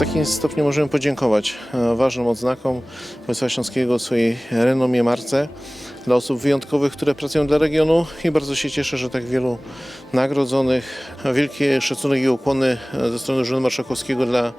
jakim stopniu możemy podziękować e, ważnym odznakom województwa śląskiego, swojej renomie, marce dla osób wyjątkowych, które pracują dla regionu i bardzo się cieszę, że tak wielu nagrodzonych. Wielki szacunek i ukłony e, ze strony Urzędu Marszałkowskiego dla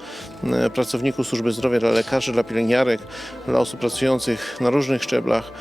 e, pracowników służby zdrowia, dla lekarzy, dla pielęgniarek, dla osób pracujących na różnych szczeblach,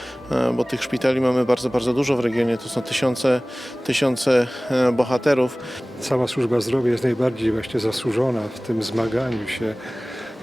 bo tych szpitali mamy bardzo, bardzo dużo w regionie. To są tysiące, tysiące bohaterów. Cała służba zdrowia jest najbardziej właśnie zasłużona w tym zmaganiu się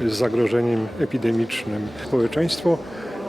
z zagrożeniem epidemicznym. Społeczeństwo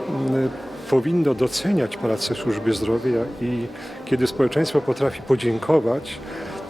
mm, powinno doceniać pracę służby zdrowia i kiedy społeczeństwo potrafi podziękować,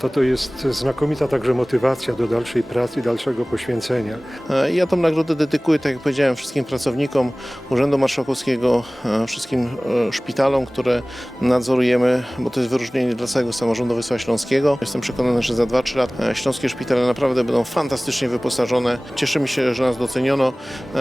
to to jest znakomita także motywacja do dalszej pracy, dalszego poświęcenia. E, Ja tą nagrodę dedykuję, tak jak powiedziałem, wszystkim pracownikom Urzędu Marszałkowskiego, e, wszystkim e, szpitalom, które nadzorujemy, bo to jest wyróżnienie dla całego samorządu województwa śląskiego. Jestem przekonany, że za 2-3 lata śląskie szpitale naprawdę będą fantastycznie wyposażone. Cieszymy się, że nas doceniono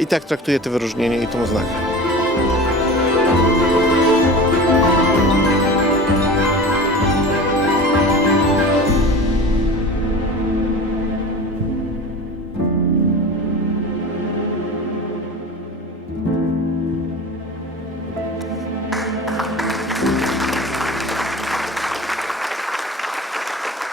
i tak traktuję te wyróżnienie i tą oznakę.